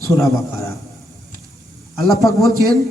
সুরা বাকারা। আল্লাপাক বলছেন,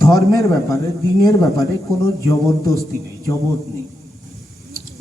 ধর্মের ব্যাপারে, দিনের ব্যাপারে কোনো জবরদস্তি নেই জবত নেই।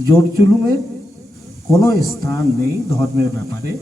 জোর জুলুমের কোনো স্থান নেই ধর্মের ব্যাপারে।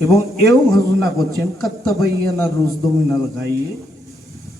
এবং এও ঘোষণা করছেন কাত্তাবাইয়ানার রুজদমিনাল গাইয়ে,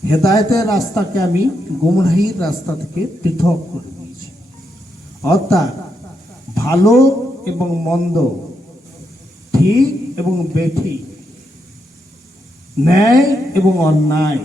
হেদায়তের রাস্তাকে আমি গুমরাহির রাস্তা থেকে পৃথক করে দিয়েছি। অর্থাৎ ভালো এবং মন্দ, ঠিক এবং বেঠিক ন্যায় এবং অন্যায়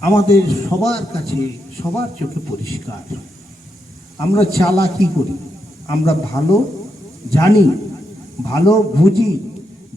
আমাদের সবার কাছে, সবার চোখে পরিষ্কার। আমরা চালাকি করি, আমরা ভালো জানি, ভালো বুঝি,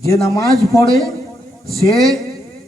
যে নামাজ পড়ে, সে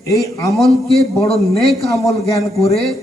এই আমলকে বড় নেক আমল জ্ঞান করে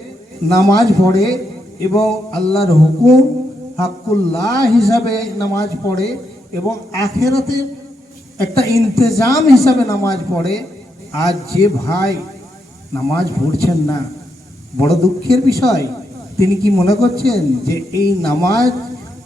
নামাজ পড়ে এবং আল্লাহর হুকুম, হাক্কুল্লাহ হিসাবে নামাজ পড়ে এবং আখেরাতে একটা ইন্তজাম হিসাবে নামাজ পড়ে আর যে ভাই নামাজ পড়ছেন না, বড় দুঃখের বিষয়। তিনি কি মনে করছেন যে এই নামাজ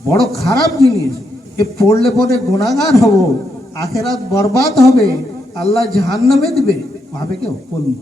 বড় খারাপ জিনিস? এ পড়লে পরে গুণাগার হব, আখেরাত বরবাদ হবে, আল্লাহ জাহান্নামে দিবে। ভাবে কেউ? বলুন।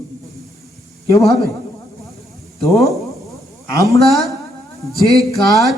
কেউ ভাবে? তো আমরা যে কাজ,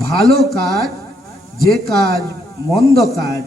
ভালো কাজ, যে কাজ, মন্দ কাজ,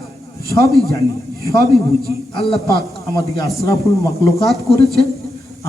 সবই জানি। সবই বুঝি। আল্লাহ পাক আমাদেরকে আশরাফুল মকলুকাত করেছেন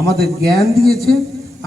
আমাদের জ্ঞান দিয়েছেন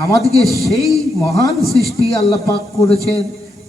আমাদেরকে সেই মহান সৃষ্টি আল্লাহ পাক করেছেন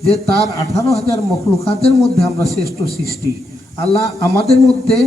যে তার আঠারো হাজার মখলুকাতের মধ্যে আমরা শ্রেষ্ঠ সৃষ্টি। আল্লাহ আমাদের মধ্যে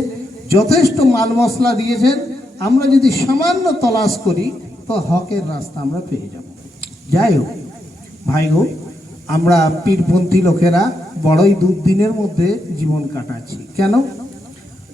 যথেষ্ট মাল মশলা দিয়েছেন, আমরা যদি সামান্য তলাশ করি, তো হকের রাস্তা আমরা পেয়ে যাব। যাই হোক, ভাই হোক আমরা পীরপন্থী লোকেরা বড়ই দুর্দিনের মধ্যে জীবন কাটাচ্ছি। কেন?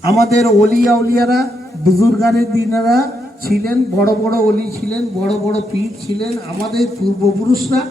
আমাদের অলিয়া উলিয়ারা বুজুর্গানের দিনেরা ছিলেন, বড় বড় অলি ছিলেন, বড় বড় পীর ছিলেন, আমাদের পূর্বপুরুষরা।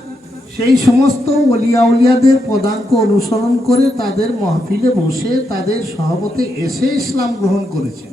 সেই সমস্ত অলিয়া উলিয়াদের পদাঙ্ক অনুসরণ করে তাদের মহফিলে বসে তাদের সহমতে এসে ইসলাম গ্রহণ করেছেন।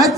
আজ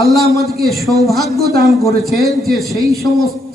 আল্লাহ আমাদেরকে সৌভাগ্য দান করেছেন যে সেই সমস্ত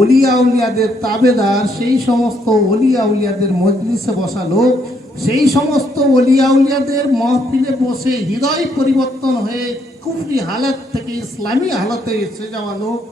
অলিয়া উলিয়াদের তাবেদার, সেই সমস্ত অলিয়া উলিয়াদের মজলিসে বসা লোক সেই সমস্ত অলিয়া উলিয়াদের মহফিলে বসে হৃদয় পরিবর্তন হয়ে কুফরি হালাত থেকে ইসলামী হালাতে এসে যাওয়া লোক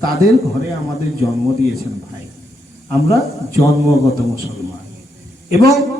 তাদের ঘরে আমাদের জন্ম দিয়েছেন ভাই। আমরা জন্মগত মুসলমান। এবং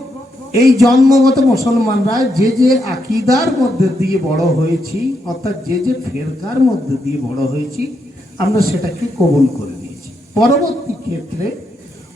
এই জন্মগত মুসলমানরা যে যে আকিদার মধ্যে দিয়ে বড় হয়েছি, অর্থাৎ যে যে ফেরকার মধ্যে দিয়ে বড় হয়েছি, আমরা সেটাকে কবুল করে নিয়েছি। পরবর্তী ক্ষেত্রে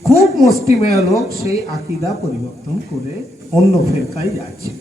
খুব মুষ্টিমেয় লোক সেই আকিদা পরিবর্তন করে অন্য ফেরকায় যাচ্ছে।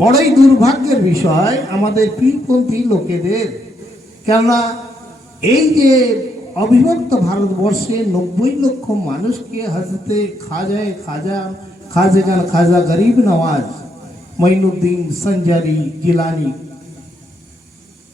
বড়ই দুর্ভাগ্যের বিষয় আমাদের পীরপন্থী লোকেদের। কেননা এই যে অবিভক্ত ভারতবর্ষে নব্বই লক্ষ মানুষকে হাজতে খাজায় খাজা, খাজেগান খাজা গরিব নওয়াজ, মঈনুদ্দিন সঞ্জারি জিলানি,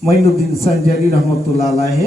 মঈনুদ্দিন সঞ্জারি রহমতুল্লাহ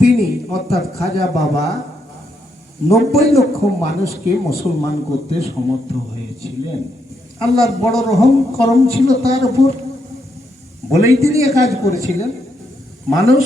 তিনি অর্থাৎ খাজা বাবা নব্বই লক্ষ মানুষকে মুসলমান করতে সমর্থ হয়েছিলেন। আল্লাহর বড় রহম, করম ছিল তার উপর। বলেই তিনি কাজ করেছিলেন। মানুষ,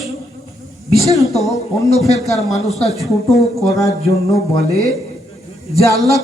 বিশেষত অন্য ফেরকার মানুষরা ছোট করার জন্য বলে যে আল্লাহ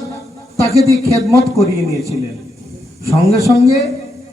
তাকে দিয়ে খেদমত করিয়ে নিয়েছিলেন। সঙ্গে সঙ্গে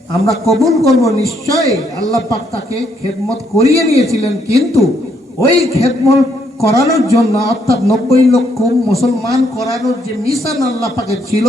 আমরা কবুল করব নিশ্চয়ই, আল্লাহ পাক তাকে খেদমত করিয়ে নিয়েছিলেন, কিন্তু ওই খেদমত করানোর জন্য অর্থাৎ নব্বই লক্ষ মুসলমান করানোর যে মিশন আল্লাহ পাকের ছিল,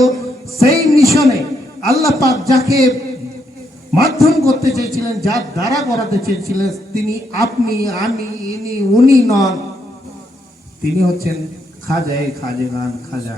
সেই মিশনে আল্লাহ পাক যাকে মাধ্যম করতে চেয়েছিলেন, যার দ্বারা করাতে চেয়েছিলেন, তিনি আপনি, আমি, ইনি, উনি নন তিনি হচ্ছেন খাজায় খাজেগান, খাজা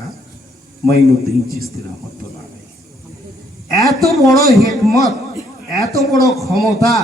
মঈনুদ্দিন চিস্তি রহমতুল্লাহ। এত বড় হেকমত, এত বড় ক্ষমতা,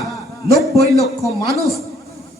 নব্বই লক্ষ মানুষ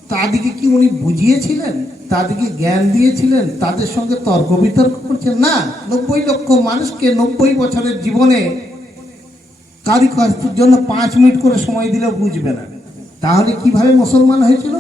তাদেরকে কি উনি বুঝিয়েছিলেন? তাদেরকে জ্ঞান দিয়েছিলেন? তাদের সঙ্গে তর্ক বিতর্ক করছেন? না, নব্বই লক্ষ মানুষকে নব্বই বছরের জীবনে কারি কাজের জন্য পাঁচ মিনিট করে সময় দিলেও বুঝবে না। তাহলে কীভাবে মুসলমান হয়েছিল?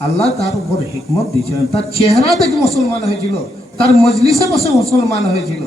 আল্লাহ তার উপর হিকমত দিয়েছিলেন। তার চেহারা দেখে মুসলমান হয়েছিল। তার মজলিসে বসে মুসলমান হয়েছিল।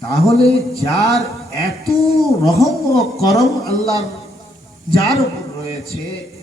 তাহলে যার এত রহম ও করম আল্লাহর, যার উপর রয়েছে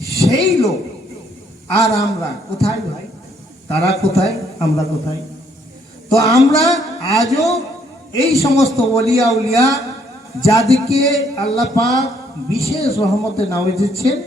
সেই লোক আর আমরা কোথায় ভাই? তারা কোথায়? আমরা কোথায়? তো আমরা আজও এই সমস্ত অলিয়া উলিয়া যাদেরকে আল্লাহ পাক বিশেষ রহমতে নাওয়াজেছেন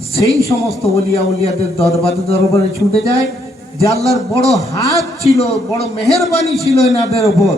সেই সমস্ত ওলিয়া উলিয়াদের দরবারে দরবারে ছুটে যায়, যে আল্লাহর বড় হাত ছিল, বড় মেহেরবানি ছিল এনাদের ওপর।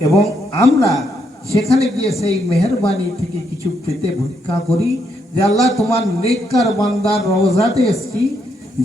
এবং আমরা সেখানে গিয়ে সেই মেহেরবানি থেকে কিছু পেতে ভিক্ষা করি। যে আল্লাহ, তোমার নেককার বান্দার রওজাতে এসছি,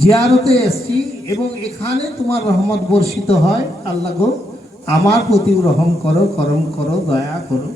জিয়ারতে এসছি এবং এখানে তোমার রহমত বর্ষিত হয়। আল্লাহ গো, আমার প্রতি রহম করো, করম করো, দয়া করো,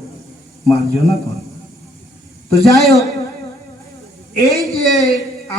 মার্জনা করো। তো যাই হোক, এই যে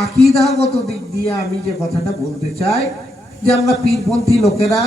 আকিদাগত দিক দিয়ে আমি যে কথাটা বলতে চাই, যে আমরা পীরপন্থী লোকেরা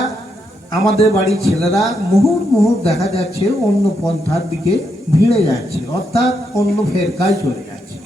আমাদের বাড়ির ছেলেরা মুহুর মুহুর দেখা যাচ্ছে, অন্য পন্থার দিকে ভিড়ে যাচ্ছে, অর্থাৎ অন্য ফেরকায় চলে যাচ্ছে।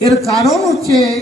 এর কারণ হচ্ছে,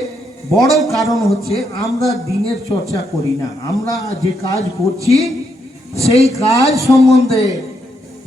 বড় কারণ হচ্ছে আমরা দিনের চর্চা করি না, আমরা যে কাজ করছি, সেই কাজ সম্বন্ধে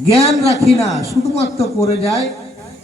জ্ঞান রাখি না, শুধুমাত্র করে যায়।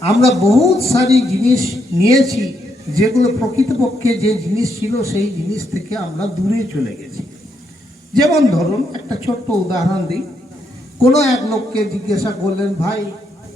আমরা বহুত সারি জিনিস নিয়েছি, যেগুলো প্রকৃতপক্ষে যে জিনিস ছিল, সেই জিনিস থেকে আমরা দূরে চলে গেছি। যেমন ধরুন, একটা ছোট্ট উদাহরণ দিই। কোনো এক লোককে জিজ্ঞাসা করলেন, ভাই,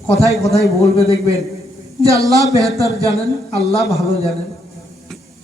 কথায় কথায় বলবে দেখবেন যে আল্লাহ বেহতার জানেন, আল্লাহ ভালো জানেন।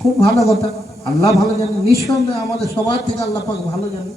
খুব ভালো কথা। আল্লাহ ভালো জানেন। নিঃসন্দেহে আমাদের সবার থেকে আল্লাহ পাক ভালো জানেন।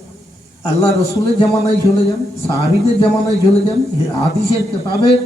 আল্লাহ রসুলের জামানায় চলে যান, সাহাবিদের জামানায় চলে যান হাদিসের কেতাবের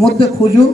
মধ্যে খুঁজুন,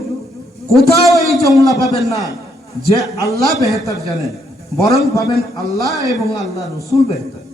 কোথাও এই জমলা পাবেন না যে আল্লাহ বেহতার জানেন, বরং পাবেন আল্লাহ এবং আল্লাহ রসুল বেহতার।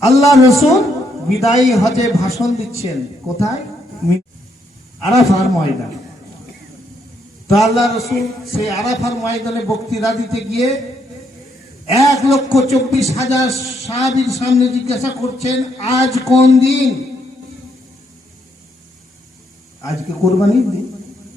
আল্লাহ রসুল বিদায়ী হজে ভাষণ দিচ্ছেন। কোথায়? আরাফার ময়দান। তো আল্লাহ রসুল সেই আরাফার ময়দানে বক্তৃতা দিতে গিয়ে এক লক্ষ চব্বিশ হাজার সাহাবির সামনে জিজ্ঞাসা করছেন, আজ কোন দিন? আজকে কোরবানির দিন।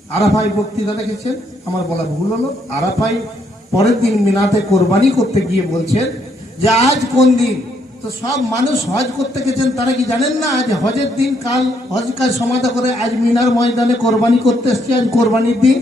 আরাফাই বক্তৃতা রেখেছেন। আমার বলা ভুল হলো। আরাফাই পরের দিন মিনাতে কোরবানি করতে গিয়ে বলছেন যে, আজ কোন দিন? তো সব মানুষ হজ করতে গেছেন, তারা কি জানেন না? আজ হজের দিন, কাল হজ কাজ সমাধা করে আজ মিনার ময়দানে কোরবানি করতে এসছে, আজ কোরবানির দিন।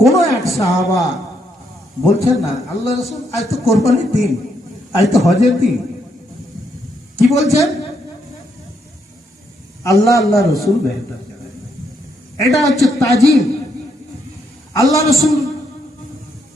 কোন এক সাহাবা বলছেন না, আল্লাহ রসুল, আজ তো কোরবানির দিন, আজ তো হজের দিন। কি বলছেন? আল্লাহ আল্লাহ রসুল বেহতর এটা হচ্ছে তাজিম। আল্লাহ রসুল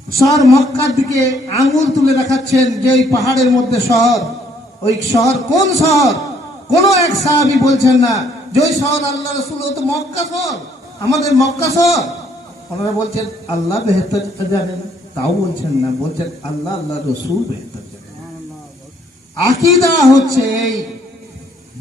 শহর মক্কার দিকে আঙুল তুলে দেখাচ্ছেন যে এই পাহাড়ের মধ্যে শহর। ওই শহর কোন শহর? কোন এক সাহাবি বলছেন না, যে ওই শহর আল্লাহ রসুল তো মক্কা শহর। আমাদের মক্কা শহর। ওনারা বলছেন, আল্লাহ বেহতর জানেন তাও বলছেন না, বলছেন, আল্লাহ আল্লাহ রসুল বেহতর আকিদা হচ্ছে এই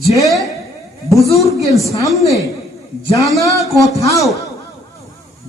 যে বুজুর্গের সামনে জানা কথাও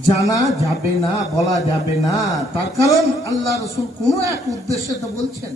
জানা যাবে না, বলা যাবে না। তার কারণ আল্লাহ রসুল কোনো এক উদ্দেশ্যে তো বলছেন,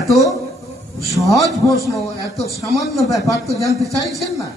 এত সহজ প্রশ্ন, এত সামান্য ব্যাপার তো জানতে চাইছেন না।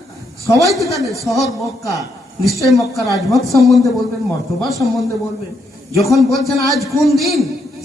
সবাই তো জানে, শহর মক্কা নিশ্চয় মক্কার আজমত সম্বন্ধে বলবেন, মর্তবা সম্বন্ধে বলবেন। যখন বলছেন আজ কোন দিন,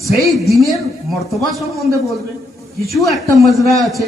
সেই দিনের মর্তবা সম্বন্ধে বলবেন। কিছু একটা মজরা আছে।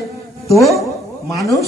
তো মানুষ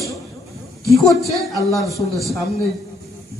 কি করছে? আল্লাহ রসুলের সামনে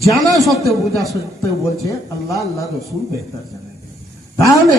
জানা সত্ত্বেও, বোঝা সত্ত্বেও বলছে, আল্লাহ আল্লাহ রসুল বেহতার জানেন তাহলে,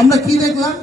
আমরা কি দেখলাম?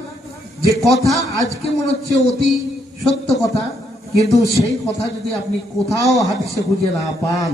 যে কথা আজকে মনে হচ্ছে অতি সত্য কথা, কিন্তু সেই কথা যদি আপনি কোথাও হাদিসে খুঁজে না পান,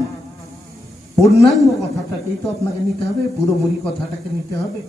পূর্ণাঙ্গ কথাটাকেই তো আপনাকে নিতে হবে, পুরোপুরি কথাটাকে নিতে হবে।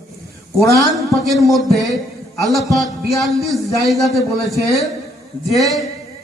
কোরআন পাকের মধ্যে আল্লাহ পাক বিয়াল্লিশ জায়গাতে বলেছে যে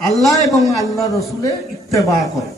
আল্লাহ এবং আল্লাহ রসুলের ইত্তেবা করো।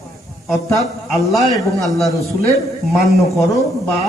অর্থাৎ আল্লাহ এবং আল্লাহ রসুলের মান্য করো বা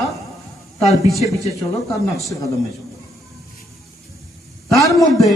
তার পিছে পিছে চলো, তার নকশে কদমে চলো। তার মধ্যে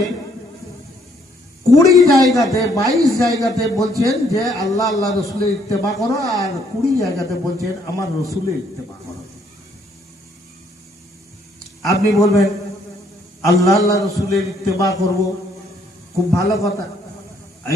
কুড়ি জায়গাতে, বাইশ জায়গাতে বলছেন যে আল্লাহ আল্লাহ রসুলের ইত্তেবা করো, আর কুড়ি জায়গাতে বলছেন আমার রসুলের ইত্তেবা করো। আপনি বলবেন, আল্লাহ আল্লাহ রসুলের ইত্তেবা করব? খুব ভালো কথা।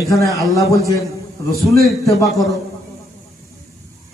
এখানে আল্লাহ বলছেন, রসুলের ইত্তেবা করো।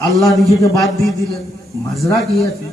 আল্লাহ নিজেকে বাদ দিয়ে দিলেন। মাজরা কি আছে?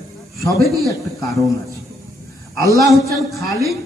সবেরই একটা কারণ আছে। আল্লাহ হচ্ছেন খালিক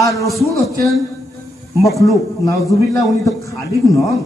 আর রসুল হচ্ছেন মখলুক। নাজুবিল্লাহ উনি তো খালিক নন,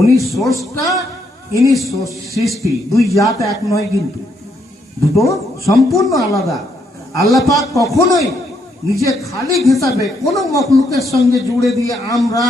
উনি স্রষ্টা, ইনি সৃষ্টি। দুই জাত এক নয় কিন্তু। দুটো সম্পূর্ণ আলাদা। আল্লাহ পাক কখনোই নিজে খালিক হিসাবে কোন মখলুকের সঙ্গে জুড়ে দিয়ে আমরা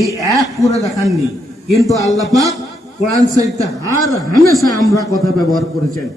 এই এক করে দেখাননি। কিন্তু আল্লাহ পাক কোরআন শরীফে হার হামেশা আমরা কথা ব্যবহার করেছেন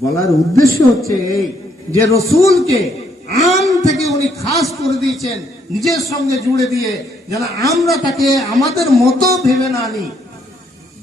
বলার উদ্দেশ্য হচ্ছে এই যে রসুলকে আম থেকে উনি খাস করে দিয়েছেন, নিজের সঙ্গে জুড়ে দিয়ে, যেন আমরা তাকে আমাদের মতো ভেবে না নিই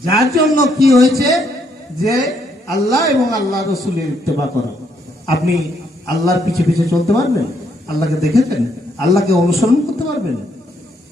যার জন্য কি হয়েছে? যে আল্লাহ এবং আল্লাহ রসুলের ইত্তেবা করো। আপনি আল্লাহর পিছে পিছে চলতে পারবেন? আল্লাহকে দেখেছেন? আল্লাহকে অনুসরণ করতে পারবেন?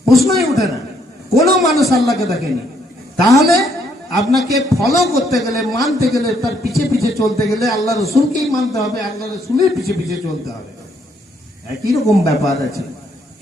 প্রশ্নই ওঠে না। কোনো মানুষ আল্লাহকে দেখেনি। তাহলে আপনাকে ফলো করতে গেলে, মানতে গেলে, তার পিছে পিছে চলতে গেলে আল্লাহ রসুলকেই মানতে হবে আল্লাহ রসুলের পিছে পিছে চলতে হবে। একই রকম ব্যাপার আছে।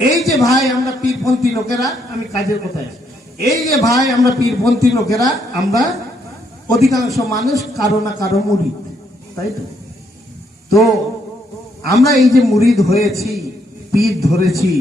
এই যে ভাই আমরা পীরপন্থী লোকেরা, আমি কাজের কোথায়। এই যে ভাই আমরা পীরপন্থী লোকেরা, আমরা অধিকাংশ মানুষ কারও না কারও মুরিদ, তাই তো? তো আমরা এই যে মুরিদ হয়েছি, পীর ধরেছি,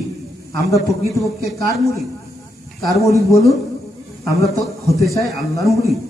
আমরা প্রকৃতপক্ষে কার মুরিদ? কার মুরিদ বলুন? আমরা তো হতে চাই আল্লাহর মুরিদ।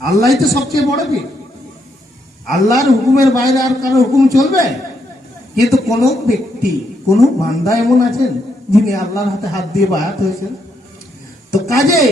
আল্লাহ তো সবচেয়ে বড় পীর। আল্লাহর হুকুমের বাইরে আর কারও হুকুম চলবে? কিন্তু কোন ব্যক্তি, কোন বান্দা এমন আছেন যিনি আল্লাহর হাতে হাত দিয়ে বায়াত হয়েছেন? তো কাজে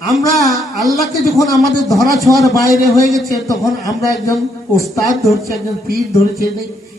আমরা আল্লাহকে যখন আমাদের ধরা ছোঁয়ার বাইরে হয়ে গেছে, তখন আমরা একজন ওস্তাদ ধরছি, একজন পীর ধরেছে,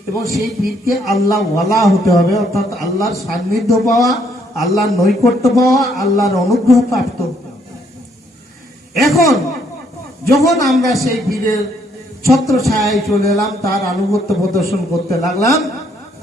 এবং সেই পীরকে আল্লাহ ওয়ালা হতে হবে, অর্থাৎ আল্লাহর সান্নিধ্য পাওয়া আল্লাহর নৈকট্য পাওয়া, আল্লাহর অনুগ্রহ প্রাপ্ত এখন, যখন আমরা সেই পীরের ছত্র ছায় চলে এলাম, তার আনুগত্য প্রদর্শন করতে লাগলাম,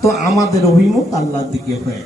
তো আমাদের অভিমুখ আল্লাহর দিকে হয়ে।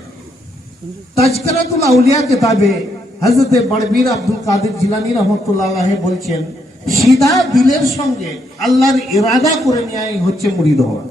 তাজকারাতুল আউলিয়া কিতাবে হযরতে বড়বীর আব্দুল কাদের জিলানী রহমতুল্লাহ বলছেন, সিধা দিলের সঙ্গে আল্লাহর ইরাদা করে নেওয়াই হচ্ছে মুরিদ হওয়া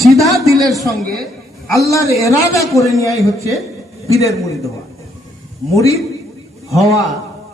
সিধা দিলের সঙ্গে আল্লাহর এরাদা করে নেওয়াই হচ্ছে পীরের মুরিদ হওয়া মুরিদ হওয়া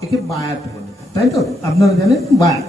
একে বায়াত বলে। তাই তো? আপনারা জানেন বায়াত।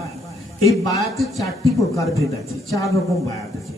এই বায়াতের চারটি প্রকার ভেদ আছে, চার রকম বায়াত আছে।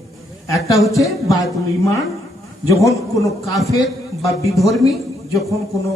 একটা হচ্ছে বায়াতুল ইমান যখন কোনো কাফের বা বিধর্মী, যখন কোনো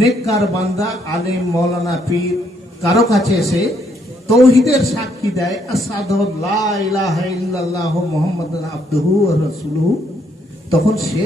নেককার বান্দা, আলেম, মৌলানা, পীর, কারও কাছে এসে তৌহিদের সাক্ষী দেয়, আসাদু মুহাম্মাদুন আবদুহু রাসূলুহু। তখন সে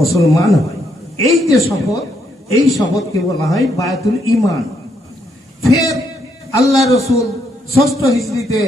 মুসলমান হয়। এই যে শপথ, এই শপথকে বলা হয় বায়াতুল ইমান ফের আল্লাহ রসুল ষষ্ঠ হিজড়িতে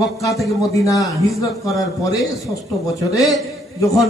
মক্কা থেকে মদিনা হিজরত করার পরে ষষ্ঠ বছরে যখন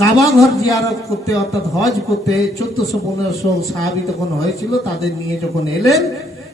কাবা ঘর জিয়ারত করতে, অর্থাৎ হজ করতে চোদ্দশো, পনেরোশো সাহাবি তখন হয়েছিল, তাদের নিয়ে যখন এলেন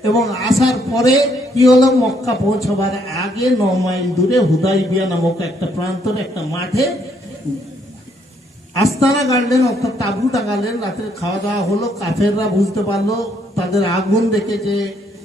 এবং আসার পরে কি হলো? মক্কা পৌঁছবার আগে ন মাইল দূরে হুদাইবিয়া নামক একটা প্রান্তরে, একটা মাঠে আস্তানা গাড়লেন অর্থাৎ তাবু টাঙালেন রাত্রে খাওয়া দাওয়া হলো, কাফেররা বুঝতে পারল, তাদের আগুন দেখে যে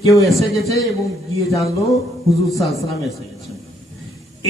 কেউ এসে গেছে এবং গিয়ে জানলো, হুজুর সাহসালাম এসে গেছে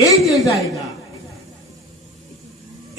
এই যে জায়গা,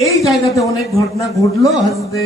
এই জায়গাতে অনেক ঘটনা ঘটলো হাজতে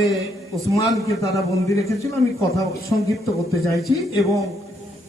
ওসমানকে তারা বন্দি রেখেছিল, আমি কথা সংক্ষিপ্ত করতে চাইছি, এবং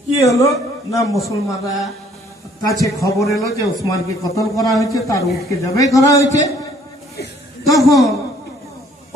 কি হলো, না মুসলমানরা কাছে খবর এলো যে ওসমানকে কতল করা হয়েছে, তার উঠকে জবাই করা হয়েছে। তখন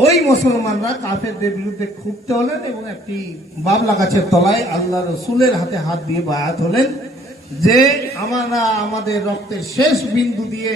ওই মুসলমানরা কাফেরদের বিরুদ্ধে খুঁজতে হলেন এবং একটি বাবলা গাছের তলায় আল্লাহ রসুলের হাতে হাত দিয়ে বায়াত হলেন যে আমরা আমাদের রক্তের শেষ বিন্দু দিয়ে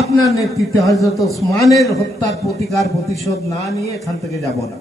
আপনার নেতৃত্বে হজরত ওসমানের হত্যার প্রতিকার প্রতিশোধ না নিয়ে এখান থেকে যাব না।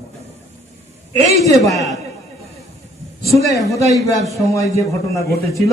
এই যে বায়াত শুনে হোদাইবার সময় যে ঘটনা ঘটেছিল,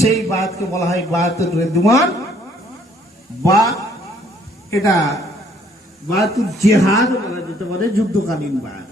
সেই বায়াতকে বলা হয় বায়াতুর রেদুমান বা এটা বায়াতুল জেহাদ বলা পারে যুদ্ধকালীন বায়াত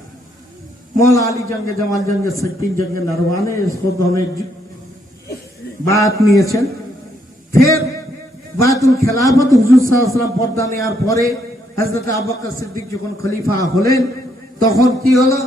মৌলা আলী জঙ্গে জামাল জঙ্গে সচিন জঙ্গে নারওয়ানে ইসকোদমে বায়াত নিয়েছেন। ফের বায়াতুল খেলাফত হুজুর সাল্লাম পর্দা নেওয়ার পরে হজরত আবাক্কর সিদ্দিক যখন খলিফা হলেন, তখন কি হলো?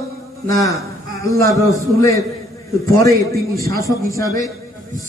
না আল্লাহ রসুলের পরে তিনি শাসক হিসাবে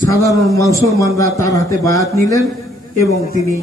সাধারণ মুসলমানরা তার হাতে বায়াত নিলেন এবং তিনি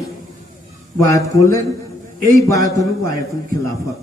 বায়াত করলেন। এই বায়াত হল বায়াতুল খেলাফত।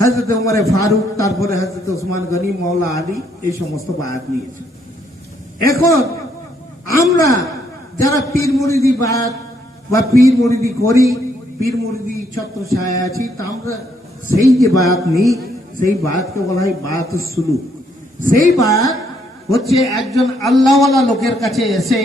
হজরত উমরে ফারুক, তারপরে হজরত ওসমান গনি মৌলা আলী, এই সমস্ত বায়াত নিয়েছে। এখন আমরা যারা পীর মুরিদি বায়াত বা পীর মুরিদি করি, পীর মুরিদি ছত্র ছায় আছি, তা আমরা সেই যে বায়াত নিই, সেই বায়াতকে বলা হয় বায়াত সুলুক। সেই বায়াত হচ্ছে একজন আল্লাহওয়ালা লোকের কাছে এসে,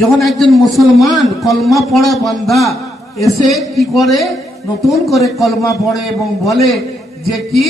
যখন একজন মুসলমান কলমা পড়া বান্ধা এসে কি করে? নতুন করে কলমা পড়ে এবং বলে যে কি,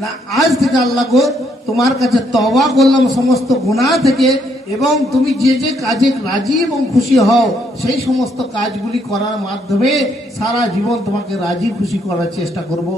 না, আজ থেকে আল্লাহ গো, তোমার কাছে তবা করলাম সমস্ত গুণা থেকে এবং তুমি যে যে কাজে রাজি এবং খুশি হও, সেই সমস্ত কাজগুলি করার মাধ্যমে সারা জীবন তোমাকে রাজি খুশি করার চেষ্টা করব।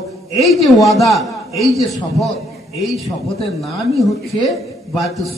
এই যে ওয়াদা, এই যে শপথ, এই শপথের নামই হচ্ছে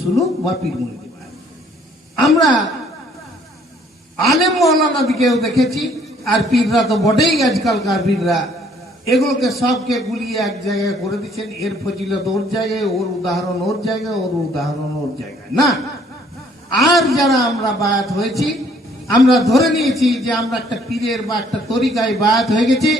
সুলুক বা পীরমুড়ি আমরা আলেম মৌলানা দিকেও দেখেছি আর পীররা তো বটেই আজকালকার পীররা এগুলোকে সবকে গুলিয়ে এক জায়গায় করে দিচ্ছেন। এর ফজিলত ওর জায়গায়, ওর উদাহরণ ওর জায়গায়, ওর উদাহরণ ওর জায়গায়। না। আর যারা আমরা বায়াত হয়েছি, আমরা ধরে নিয়েছি যে আমরা একটা পীরের বা একটা তরিকায় বায়াত হয়ে গেছি।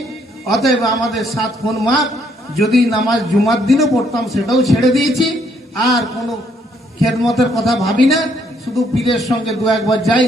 অতএব আমাদের সাত খুন মাপ যদি নামাজ জুমার দিনও পড়তাম সেটাও ছেড়ে দিয়েছি। আর কোনো খেদমতের কথা ভাবি না। শুধু পীরের সঙ্গে দু একবার যাই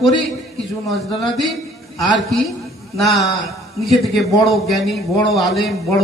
করি, কিছু নজরানা দিই। আর কি? না, নিজে থেকে বড় জ্ঞানী, বড় আলেম, বড়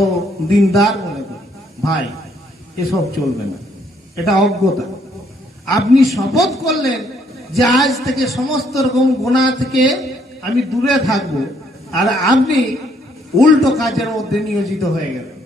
দিনদার মনে করি। ভাই, এসব চলবে না। এটা অজ্ঞতা। আপনি শপথ করলেন যে আজ থেকে সমস্ত রকম গোনা থেকে আমি দূরে থাকব আর আপনি উল্টো কাজের মধ্যে নিয়োজিত হয়ে গেলেন।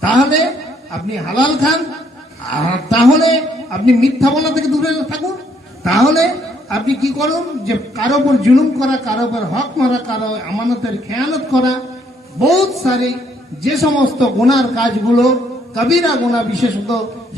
তাহলে আপনি হালাল খান। আর তাহলে আপনি মিথ্যা বলা থেকে দূরে থাকুন। তাহলে আপনি কি করুন যে কারও উপর জুলুম করা, কারও উপর হক মারা, কারও আমানতের খেয়ানত করা, বহুত সারি যে সমস্ত গোনার কাজগুলো, কবিরা গোনা বিশেষত,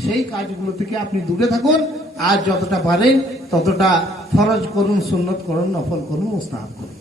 সেই কাজগুলো থেকে আপনি দূরে থাকুন। আর যতটা পারেন, ততটা ফরজ করুন, সুন্নত করুন, নফল করুন, মুস্তাহাব করুন।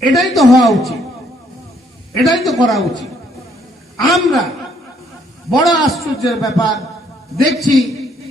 এটাই তো হওয়া উচিত। এটাই তো করা উচিত। আমরা বড় আশ্চর্যের ব্যাপার দেখছি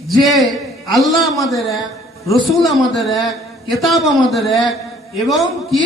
যে আল্লাহ আমাদের এক রসুল আমাদের এক, কেতাব আমাদের এক, এবং কি?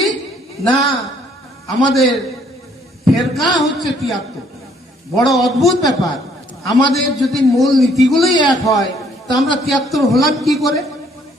না, আমাদের ফেরকা হচ্ছে তিয়াত্তর। বড় অদ্ভুত ব্যাপার। আমাদের যদি মূল নীতিগুলোই এক হয়, তা আমরা তিয়াত্তর হলাম কি করে?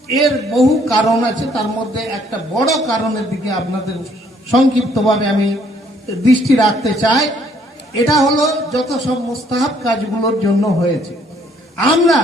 এর বহু কারণ আছে, তার মধ্যে একটা বড় কারণের দিকে আপনাদের সংক্ষিপ্তভাবে আমি দৃষ্টি রাখতে চাই। এটা হলো যত সব মুস্তাহাব কাজগুলোর জন্য হয়েছে। আমরা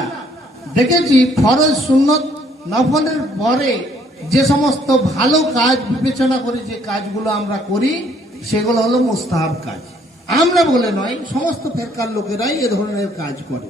দেখেছি ফরজ সুন্নত নফলের পরে যে সমস্ত ভালো কাজ বিবেচনা করে যে কাজগুলো আমরা করি, সেগুলো হলো মুস্তাহাব কাজ। আমরা বলে নয়, সমস্ত ফেরকার লোকেরাই এ ধরনের কাজ করে।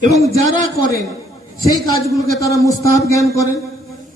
এবং যারা করেন, সেই কাজগুলোকে তারা মুস্তাহাব জ্ঞান করেন।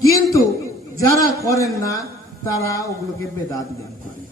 কিন্তু যারা করেন না, তারা ওগুলোকে বেদাত জ্ঞান করেন।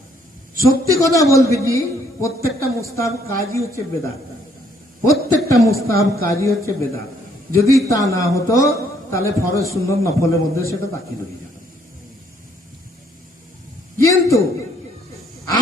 সত্যি কথা বলতে কি, প্রত্যেকটা মুস্তাহাব কাজই হচ্ছে বেদাত। প্রত্যেকটা মুস্তাহাব কাজই হচ্ছে বেদাত। যদি তা না হতো তাহলে ফরজ সুন্দর নফলের মধ্যে সেটা দাখিল হয়ে যাবে। কিন্তু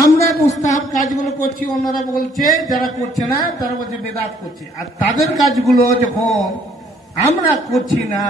আমরা মুস্তাহাব কাজগুলো করছি, অন্যরা বলছে, যারা করছে না, তারা বলছে বেদাত করছে। আর তাদের কাজগুলো যখন আমরা করছি না,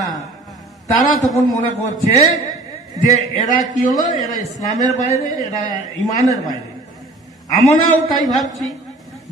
তারা তখন মনে করছে যে এরা কি হলো? এরা ইসলামের বাইরে, এরা ইমানের বাইরে। আমরাও তাই ভাবছি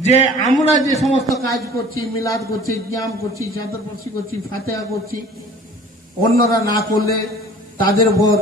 যে আমরা যে সমস্ত কাজ করছি, মিলাদ করছি জ্ঞান করছি চাদরপর্সি করছি, ফাতেহা করছি অন্যরা না করলে তাদের উপর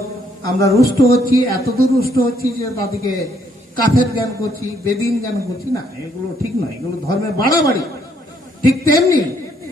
আমরা রুষ্ট হচ্ছি, এতদূর রুষ্ট হচ্ছি যে তাদেরকে কাফের জ্ঞান করছি, বেদিন জ্ঞান করছি। না, এগুলো ঠিক নয়, এগুলো ধর্মের বাড়াবাড়ি। ঠিক তেমনি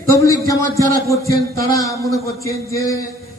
তবলিক জামাত যারা করছেন, তারা মনে করছেন যে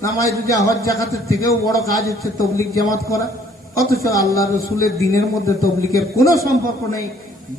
নামাজ হজ জাকাতের থেকেও বড় কাজ হচ্ছে তবলিক জামাত করা। অথচ আল্লাহ রসুলের দিনের মধ্যে তবলিকের কোনো সম্পর্ক নেই।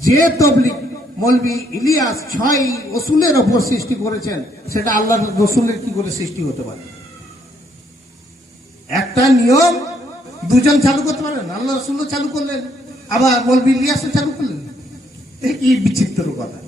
যে তবলিক মলবি ইলিয়াস ছয় রসুলের ওপর সৃষ্টি করেছেন, সেটা আল্লাহ রসুলের কি করে সৃষ্টি হতে পারে? একটা নিয়ম দুজন চালু করতে পারেন আল্লাহ রসুলও চালু করলেন, আবার মলবি ইলিয়াসও চালু করলেন। কি বিচিত্র কথা।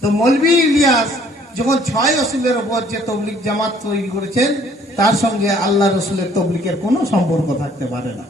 তো মলবি ইলিয়াস যখন ছয় রসুলের ওপর যে তবলিক জামাত তৈরি করেছেন, তার সঙ্গে আল্লাহ রসুলের তবলিকের কোনো সম্পর্ক থাকতে পারে না।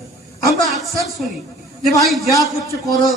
আমরা আকসার শুনি যে, ভাই যা করছ করো,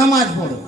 নামাজ পড়ো।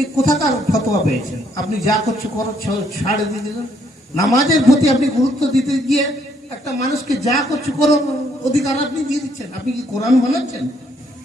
এই কোথাকার ফতোয়া পেয়েছেন? আপনি যা করছ করো ছাড়ে দিয়ে দিলেন নামাজের প্রতি আপনি গুরুত্ব দিতে গিয়ে একটা মানুষকে যা করছ করো অধিকার আপনি দিয়ে দিচ্ছেন। আপনি কি কোরআন বানাচ্ছেন?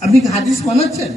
আপনি কি হাদিস বানাচ্ছেন?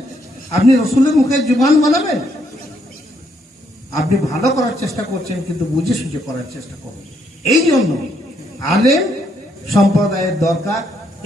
আপনি রসুলের মুখে জুবান বানাবেন? আপনি ভালো করার চেষ্টা করছেন কিন্তু বুঝে সুঝে করার চেষ্টা করুন। এই জন্য আলেম সম্প্রদায়ের দরকার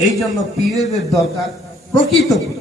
এই জন্য পীরের দরকার প্রকৃত পীর,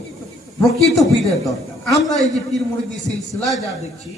প্রকৃত পীরের দরকার। আমরা এই যে পীর মুরিদি সিলসিলা যা দেখছি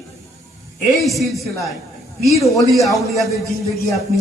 এই সিলসিলায় পীর অলি আউলিয়াদের জিন্দগি আপনি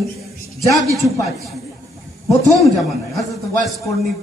যা কিছু পাচ্ছি প্রথম জামানায় হজরত ওয়াইস কর্ণীর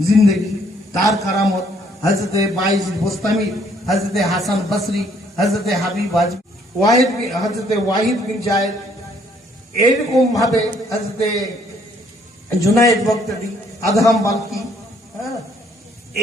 জিন্দগি তার কারামত হজরত বাইশ বোস্তামি হজরত হাসান বসরি হজরত হাবিব আজমি ওয়াহিদ হজরতে ওয়াহিদ বিন জায়েদ এইরকম ভাবে হজরতে জুনায়েদ বক্তদি আদহাম বালকি হ্যাঁ,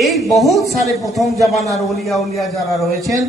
এই বহুত সারে প্রথম জামানার অলিয়া উলিয়া যারা রয়েছেন,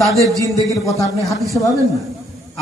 তাদের জিন্দগির কথা আপনি হাদিসে পাবেন না।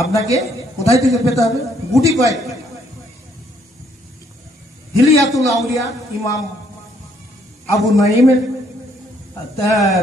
আপনাকে কোথায় থেকে পেতে হবে? গুটি কয়েকটা হিলিয়াতুল আউলিয়া ইমাম আবু নাইমের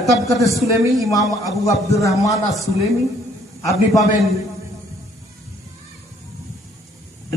তবকাতে সুলেমি ইমাম আবু আব্দুর রহমান আর সুলেমি আপনি পাবেন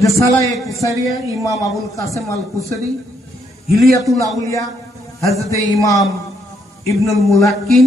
রেসালায় কুসারিয়া ইমাম আবুল কাসেম আল কুসারি হিলিয়াতুল আউলিয়া হজরতে ইমাম ইবনুল মুলাক্কিন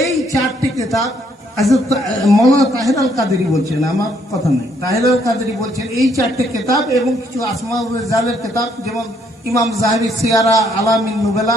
এই চারটি কিতাব হযরত, আহ, মৌলানা তাহের আল কাদেরি বলছেন আমার কথা নেই। তাহের আল কাদেরি বলছেন এই চারটি কিতাব এবং কিছু আসমাউল রেজালের কিতাব যেমন ইমাম জাহাবি সিয়ারা আলামিন নুবেলা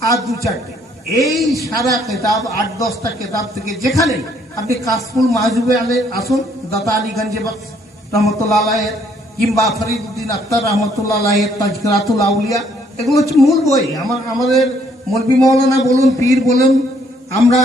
আর দু চারটে। এই সারা কিতাব আট দশটা কিতাব থেকে যেখানে আপনি কাশফুল মাহজুবে আলে আসুন দাতা আলীগঞ্জে বক্স রহমতুল্লাহ আলাহের কিংবা ফরিদুদ্দিন আক্তার রহমতুল্লাহ আলাহের তাজকরাতুল আউলিয়া এগুলো হচ্ছে মূল বই। আমার, আমাদের মলবি মৌলানা বলুন, পীর বলুন, আমরা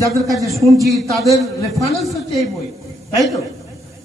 যাদের কাছে শুনছি তাদের রেফারেন্স হচ্ছে এই বই, তাই তো?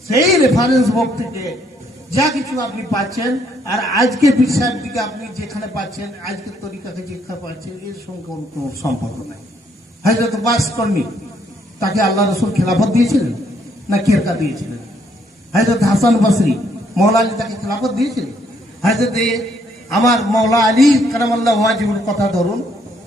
সেই রেফারেন্স বুক থেকে যা কিছু আপনি পাচ্ছেন, আর আজকে বিশ্বের দিকে আপনি যেখানে পাচ্ছেন, আজকের তরিকাকে যেখানে পাচ্ছেন, এর সঙ্গে কোনো সম্পর্ক নাই। হজরত বাস কর্মী, তাকে আল্লাহ রসুল খেলাফত দিয়েছিলেন না কেরকা দিয়েছিলেন? হজরত হাসান বসরি, মৌলা আলী তাকে খেলাফত দিয়েছিলেন? হজরত আমার মৌলা আলী কারামাল্লাহ ওয়াজিবুর কথা ধরুন,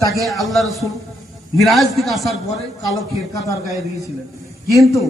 তাকে আল্লাহ রসুল মিরাজ দিকে আসার পরে কালো খেরকা তার গায়ে দিয়েছিলেন। কিন্তু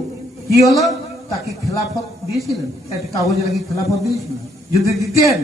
কি হলো? তাকে খেলাফত দিয়েছিলেন। একটা কাগজে নাকি খেলাফত দিয়েছিলেন। যদি দিতেন,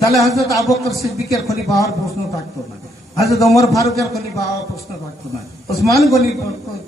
তাহলে হজরত আবকর সিদ্দিকের খলিফা হওয়ার প্রশ্ন থাকতো না। হজরত ওমর ফারুকের খলিফা হওয়ার প্রশ্ন থাকতো না। ওসমান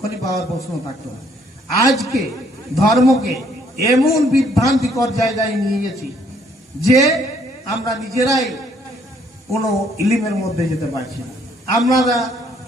খলিফা হওয়ার প্রশ্ন থাকতো না। আজকে ধর্মকে এমন বিভ্রান্তিকর জায়গায় নিয়ে গেছি যে আমরা নিজেরাই কোনো ইলিমের মধ্যে যেতে পারছি না। আমরা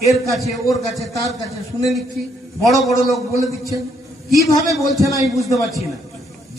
এর কাছে, ওর কাছে, তার কাছে শুনে নিচ্ছি, বড় বড় লোক বলে দিচ্ছেন। কীভাবে বলছেন আমি বুঝতে পারছি না।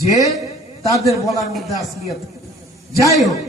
যে তাদের বলার মধ্যে আসলিয়ত। যাই হোক,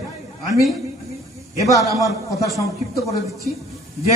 আমি এবার আমার কথা সংক্ষিপ্ত করে দিচ্ছি যে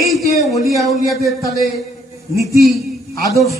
এই যে অলিয়া উলিয়াদের তাহলে নীতি, আদর্শ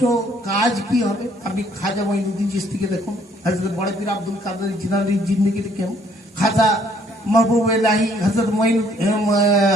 কাজ কি হবে? আপনি খাজা মঈনুদ্দিন চিস্তিকে দেখুন, হজরত বড় পীর আব্দুল কাদের জিনারির জিন্দগি দেখেন খাজা महबूब इलाही হজরত মঈন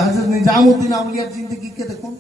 হজরত নিজামুদ্দিন আউলিয়ার জিন্দগিকে দেখুন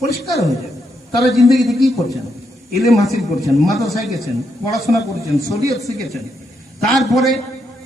পরিষ্কার হয়ে যাবে তারা জিন্দগিতে কি করছেন ইলেম হাসিল করছেন মাদ্রাসায় গেছেন পড়াশোনা করেছেন শরীয়ত শিখেছেন তারপরে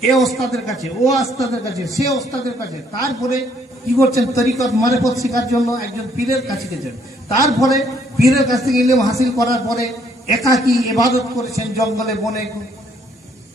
এ ওস্তাদের কাছে ও ওস্তাদের কাছে সে ওস্তাদের কাছে তারপরে কি করছেন তরিকত মারেফত শেখার জন্য একজন পীরের কাছে গেছেন তারপরে পীরের কাছ থেকে ইলেম হাসিল করার পরে একাকী এবাদত করেছেন জঙ্গলে বনে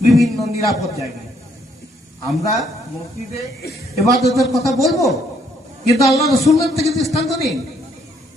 বিভিন্ন নিরাপদ জায়গায় আমরা মসজিদে এবাদতের কথা বলব, কিন্তু আল্লাহ রসুল্লার থেকে দৃষ্টান্ত নেই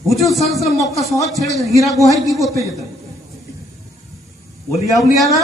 হুজুর সালাম মক্কা শহর ছেড়ে হীরা গুহায় কি করতে যেতেন? ওলিয়া উলিয়ারা,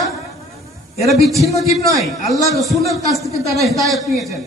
এরা বিচ্ছিন্ন জীব নয়, আল্লাহ রসুলের কাছ থেকে তারা হেদায়ত নিয়েছেন।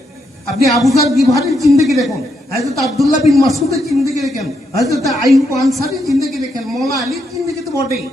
আপনি আবুজার গিভারির জিন্দগি দেখুন হজরত আবদুল্লাহ বিন মাসুদের জিন্দগি দেখেন হজরত আইব আনসারির জিন্দগি দেখেন মৌলা আলীর জিন্দগি তো বটেই।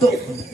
তো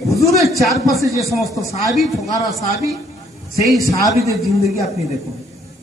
হুজুরের চারপাশে যে সমস্ত সাহাবি, ফোকারা সাহাবি সেই সাহাবিদের জিন্দগি আপনি দেখুন।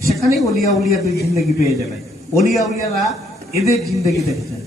সেখানে অলিয়া উলিয়াদের জিন্দগি পেয়ে যাবেন। অলিয়া উলিয়ারা এদের জিন্দগি দেখেছেন।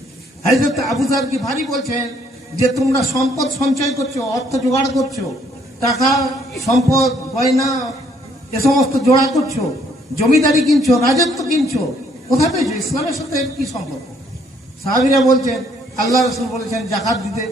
হজরত আবুজার কি ভারী বলছেন যে, তোমরা সম্পদ সঞ্চয় করছ, অর্থ জোগাড় করছ, টাকা, সম্পদ, গয়না, এ সমস্ত জোড়া করছ, জমিদারি কিনছো, রাজত্ব কিনছো, কোথায় পেয়েছ? ইসলামের সাথে কি সম্পর্ক? সাহাবিরা বলছেন, আল্লাহ রসুল বলেছেন, জাকাত দিতে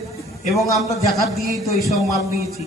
এবং আমরা জাকাত দিয়েই তো এইসব মাল নিয়েছি।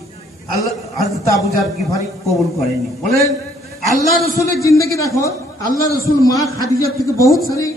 আল্লাহ হজরত আবুজার গিফারি কবুল করেনি। বলেন, আল্লাহ রসুলের জিন্দগি দেখো, আল্লাহ রসুল মা খাদিজার থেকে বহুত সারি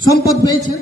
সম্পদ পেয়েছে।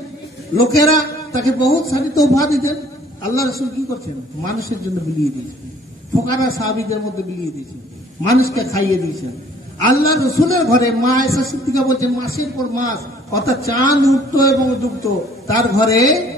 লোকেরা তাকে বহুত সারি তোফা দিতেন আল্লাহ রসুল কি করছেন? মানুষের জন্য বিলিয়ে দিয়েছেন। ফোকারা সাহাবিদের মধ্যে বিলিয়ে দিয়েছেন। মানুষকে খাইয়ে দিয়েছেন। আল্লাহ রসুলের ঘরে মা এসা সিদ্দিকা বলছেন মাসের পর মাস, অর্থাৎ চাঁদ উঠতো এবং ডুবতো। তার ঘরে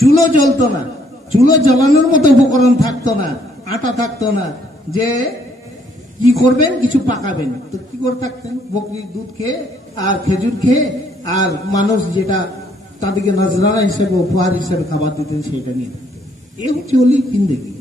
চুলো জ্বলতো না। চুলো জ্বালানোর মতো উপকরণ থাকতো না। আটা থাকতো না। যে কি করবেন? কিছু পাকাবেন। তো কি করে থাকতেন? বকরির দুধ খেয়ে, আর খেজুর খেয়ে, আর মানুষ যেটা তাদেরকে নজরানা হিসেবে, উপহার হিসেবে খাবার দিতেন, সেটা নিয়ে এ হচ্ছে অলি জিন্দেগি।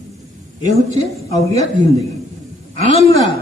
এ হচ্ছে আউলিয়ার জিন্দেগি। আমরা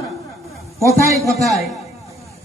কথায় কথায়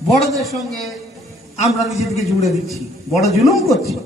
বড়দের সঙ্গে আমরা নিজেদেরকে জুড়ে দিচ্ছি। বড় জুলুম করছি।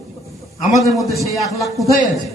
আমাদের মধ্যে সেই আখলাখ কোথায় আছে?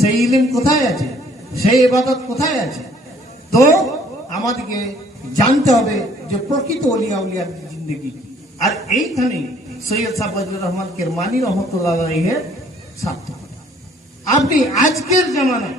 সেই ইলিম কোথায় আছে? সেই ইবাদত কোথায় আছে? তো আমাদেরকে জানতে হবে যে প্রকৃত অলিয়া উলিয়ার জিন্দগি আর এইখানে সৈয়দ সাবাজুর রহমান কেরমানি রহমতুল্লাহ আলাইহের সার্থকতা। আপনি আজকের জামানায়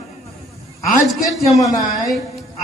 আজকের জামানায়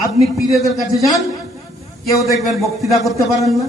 আপনি পীরেদের কাছে যান, কেউ দেখবেন বক্তৃতা করতে পারেন না,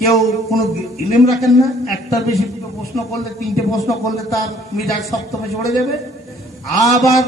কেউ কোনো ইলিম রাখেন না একটার বেশি প্রশ্ন করলে, তিনটে প্রশ্ন করলে তার মিজাজ সপ্তমে চড়ে যাবে। আবার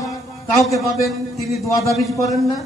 কাউকে পাবেন, তিনি দোয়া করেন না।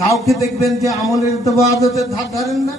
কাউকে দেখবেন যে আমলের দোয়াদতের ধার ধারেন না।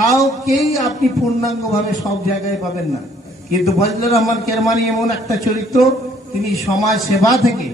কাউকেই আপনি পূর্ণাঙ্গভাবে সব জায়গায় পাবেন না। কিন্তু ফজলুর রহমান কেরমানি এমন একটা চরিত্র, তিনি সমাজ সেবা থেকে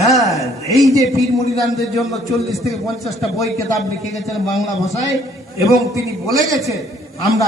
হ্যাঁ এই যে পীর মুড়িদানদের জন্য চল্লিশ থেকে পঞ্চাশটা বই কেতাব লিখে গেছেন বাংলা ভাষায়, এবং তিনি বলে গেছেন, আমরা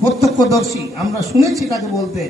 প্রত্যক্ষদর্শী, আমরা শুনেছি তাকে বলতে,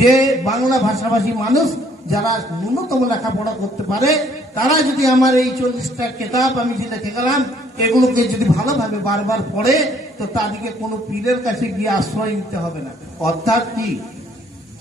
যে বাংলা ভাষাভাষী মানুষ যারা ন্যূনতম লেখাপড়া করতে পারে, তারা যদি আমার এই চল্লিশটা কেতাব আমি যেটা গেলাম, এগুলোকে যদি ভালোভাবে বারবার পড়ে, তো তাদেরকে কোনো পীরের কাছে গিয়ে আশ্রয় নিতে হবে না। অর্থাৎ কি?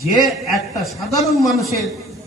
যে একটা সাধারণ মানুষের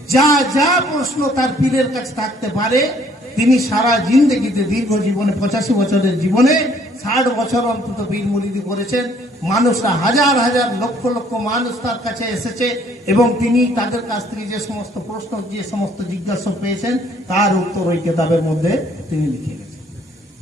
যা যা প্রশ্ন তার পীরের কাছে থাকতে পারে তিনি সারা জিন্দগিতে দীর্ঘ জীবনে, পঁচাশি বছরের জীবনে ষাট বছর অন্তত পীর মুরিদি করেছেন। মানুষরা হাজার হাজার লক্ষ লক্ষ মানুষ তার কাছে এসেছে এবং তিনি তাদের কাছ থেকে যে সমস্ত প্রশ্ন, যে সমস্ত জিজ্ঞাসা পেয়েছেন, তার উত্তর ওই কেতাবের মধ্যে তিনি লিখে গেছেন।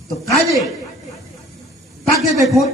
তো কাজে, তাকে দেখুন,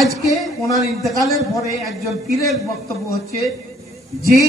আজকে ওনার ইন্তেকালের পরে একজন পীরের বক্তব্য হচ্ছে যে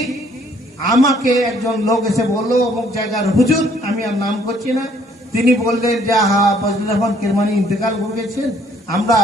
আমাকে একজন লোক এসে বলল, অমুক জায়গার হুজুর, আমি আর নাম করছি না। তিনি বললেন যে হা ফজলুর রহমান কেরমানি ইন্তেকাল করে গেছেন। আমরা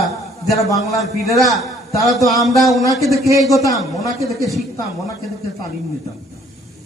যারা বাংলার পীরেরা, তারা তো আমরা ওনাকে দেখে এগোতাম, ওনাকে দেখে শিখতাম, ওনাকে দেখে তালিম নিতাম।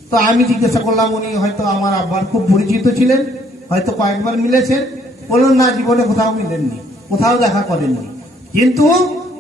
তো আমি জিজ্ঞাসা করলাম, উনি হয়তো আমার আব্বার খুব পরিচিত ছিলেন, হয়তো কয়েকবার মিলেছেন। বলুন না, জীবনে কোথাও মিলেননি, কোথাও দেখা করেননি। কিন্তু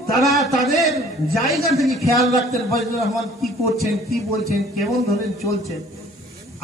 তারা তাদের জায়গা থেকে খেয়াল রাখতেন ফজলুর রহমান কি করছেন, কি বলছেন, কেমন ধরে চলছেন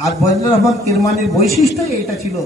আর ফজলুর রহমান কিরমানির বৈশিষ্ট্য এটা ছিল,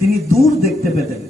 তিনি দূর দেখতে পেতেন।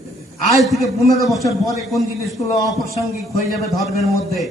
আজ থেকে পনেরো বছর পরে কোন জিনিসগুলো অপ্রাসঙ্গিক হয়ে যাবে ধর্মের মধ্যে,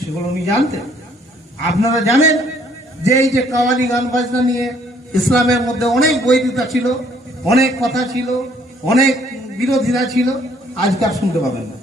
সেগুলো উনি জানতেন। আপনারা জানেন যে এই যে কাওয়ালি গান বাজনা নিয়ে ইসলামের মধ্যে অনেক বৈধতা ছিল, অনেক কথা ছিল, অনেক বিরোধীরা ছিল আজকাল শুনতে পাবেন না।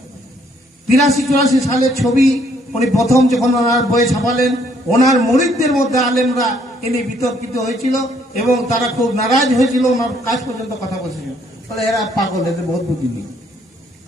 তিরাশি চুরাশি সালের ছবি, উনি প্রথম যখন ওনার বইয়ে ছাপালেন, ওনার মরিদদের মধ্যে আলেমরা এনে বিতর্কিত হয়েছিল এবং তারা খুব নারাজ হয়েছিল, ওনার কাজ পর্যন্ত কথা বলছিল। তাহলে এরা পাগল, এদের বহুত বুদ্ধি নেই।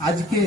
আজকে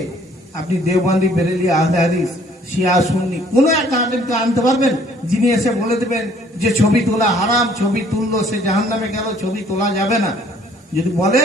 আপনি দেওবান্দি, বেরেলি, আহলে হাদিস, শিয়া, সুন্নি, কোনো একটা আলেমকে আনতে পারবেন, যিনি এসে বলে দেবেন যে ছবি তোলা হারাম, ছবি তুললো, সে জাহান নামে গেল, ছবি তোলা যাবে না। যদি বলে,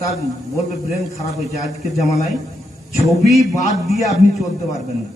তার বলবে, ব্রেন খারাপ হয়েছে। আজকের জামানায় ছবি বাদ দিয়ে আপনি চলতে পারবেন না।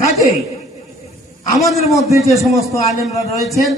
কাজেই আমাদের মধ্যে যে সমস্ত আলেমরা রয়েছেন,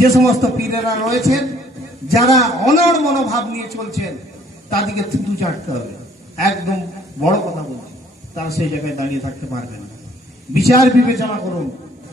যে সমস্ত পীরেরা রয়েছেন, যারা অনড় মনোভাব নিয়ে চলছেন, তাদেরকে থুতু চাটতে হবে। একদম বড় কথা বলছি, তারা সেই জায়গায় দাঁড়িয়ে থাকতে পারবেন না। বিচার বিবেচনা করুন,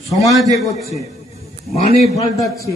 সমাজ এগোচ্ছে মানে পাল্টাচ্ছে।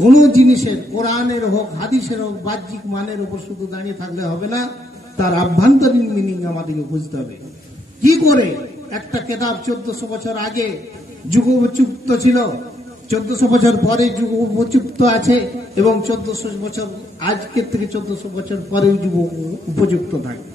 কোন জিনিসের কোরআনের হোক, হাদিসের হোক, বাহ্যিক মানের উপর শুধু দাঁড়িয়ে থাকলে হবে না। তার আভ্যন্তরীণ মিনিং আমাদেরকে বুঝতে হবে। কি করে? একটা কেতাব চোদ্দশো বছর আগে যুগ উপযুক্ত ছিল। চোদ্দশো বছর পরে যুগ উপযুক্ত আছে এবং চোদ্দশো বছর আজকের থেকে চোদ্দশো বছর পরেও যুগ উপযুক্ত থাকবে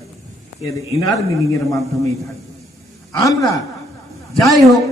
এর ইনার মিনিং এর মাধ্যমেই থাকবে আমরা যাই হোক,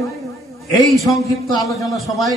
এই সংক্ষিপ্ত আলোচনা সবাই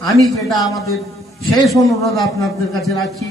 আমি যেটা আমাদের শেষ অনুরোধ আপনাদের কাছে রাখছি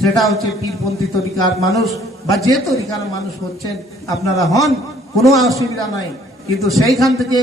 সেটা হচ্ছে পীরপন্থী তরিকার মানুষ বা যে তরিকার মানুষ হচ্ছেন, আপনারা হন, কোনো অসুবিধা নাই। কিন্তু সেইখান থেকে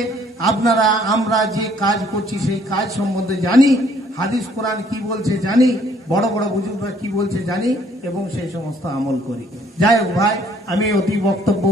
আপনারা, আমরা যে কাজ করছি, সেই কাজ সম্বন্ধে জানি, হাদিস কোরআন কি বলছে জানি, বড় বড় বুজুর্গরা কি বলছে জানি, এবং সেই সমস্ত আমল করি। যাই হোক ভাই, আমি অতি বক্তব্য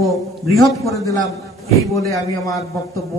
বৃহৎ করে দিলাম। এই বলে আমি আমার বক্তব্য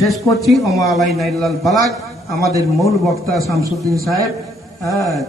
শেষ করছি। ওমা আলাই নাইলাল বালাক আমাদের মূল বক্তা শামসুদ্দিন সাহেব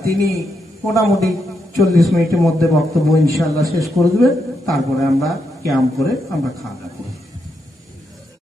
তিনি মোটামুটি চল্লিশ মিনিটের মধ্যে বক্তব্য ইনশাল্লাহ শেষ করে দেবে। তারপরে আমরা ক্যাম্প করে আমরা খাওয়া দাওয়া করব।